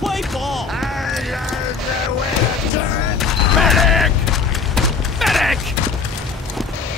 play ball! I the way to! Medic! Medic!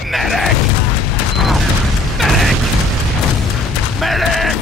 Medic! Medic! Medic!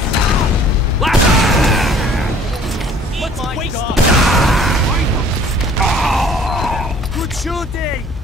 Last Let's waste... Ah! Good shooting!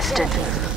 contested.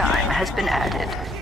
time has been added.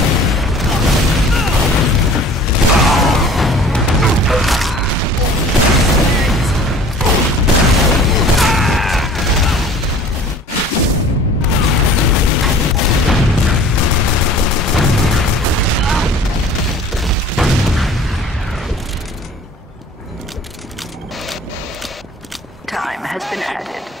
has been added.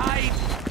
side.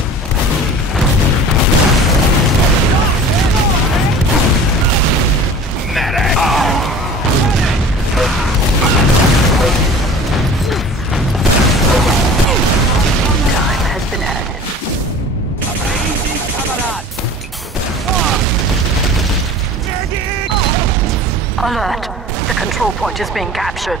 Point is being captured.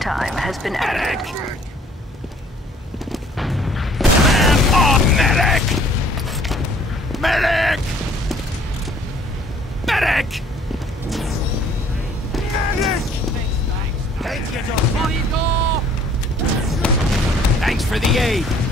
Time has been added. Medic! Medic! Medic! Medic! Thanks for the aid.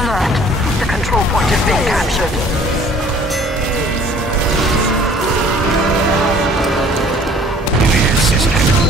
Alert! The control point is being captured. Come here, sister.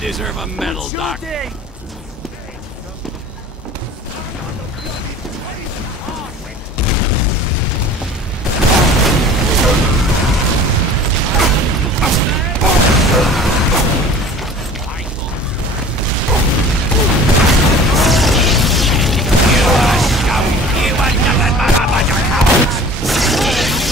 You deserve a medal, Doc.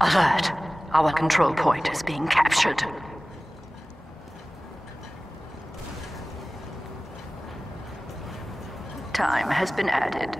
Alert! Our control point is being captured. Time has been added.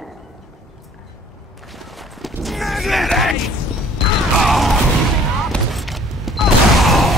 Medic!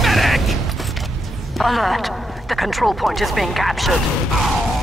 Medic! Alert! The control point is being captured.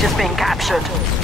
just being captured.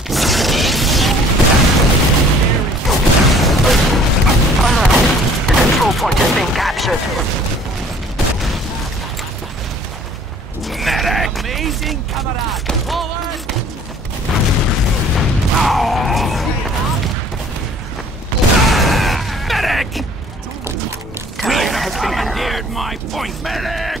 my point, medic!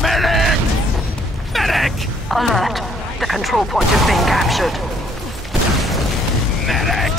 Medic! Medic! Alert! The control point is being captured. Medic!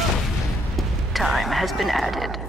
Time has been added.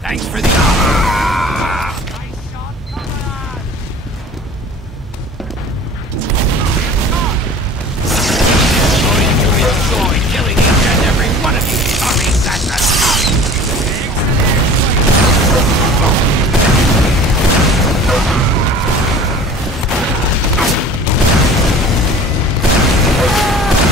Thanks for the armor!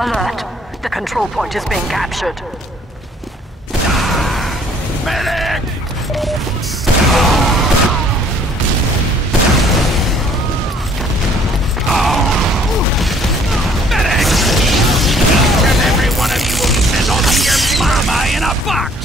Alert! The control point is being captured. Medic! Medic! And every one of you will be sent home to your mama in a box!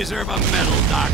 Deserve a medal, Doc.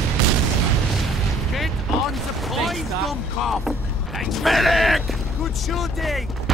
Get on the point, Dummkopf! Thanks, Medic! Good shooting!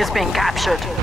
Is being captured.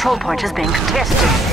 Control point is being contested.